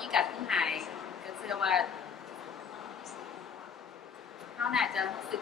มีการทิ้งหายก็เชื่อว่าเขาน่าจะรู้สึก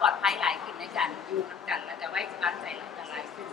ปลอดภัยหลายขึ้นในการอยู่นำกัน แล้วก็ไว้วางใจหลายหลายขึ้น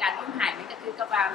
การทิ้งหายมันก็คือกระบาง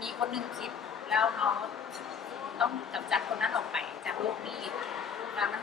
มีคนหนึงคิดแล้วเขาต้องกำจัดคนนั้นออกไปจากโลกนี้แล้วมัน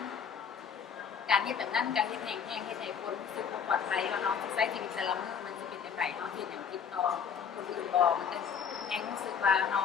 การที่แบบนั้นการที่แห่งแห่งให้ใจคนรู้สึกปลอดภัยแล้วเนาะใช้ชีวิตแต่ละมื้อมันจะเป็นยังไงเนาะที่อย่างติดต่อคนอื่นบอกมันจะแห่งรู้สึกว่าเรา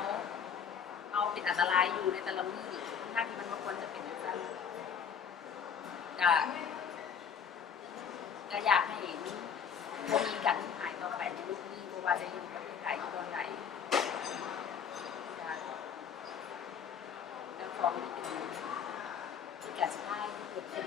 เราเป็นอันตรายอยู่ในแต่ละมือถ้าที่มันควรจะเป็นสั้นก็ก็อยากให้มันบ่มีการหายต่อไปในลูกนี้เพราะว่าจะอยู่ประเทศไทยตอนไหนก็ก็ขอให้เป็นที่การสุดท้ายที่เกิดขึ้น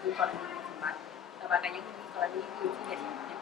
ในกรณีของบัตรแต่ว่าก็ยังมีกรณีอยู่ที่เห็นยัง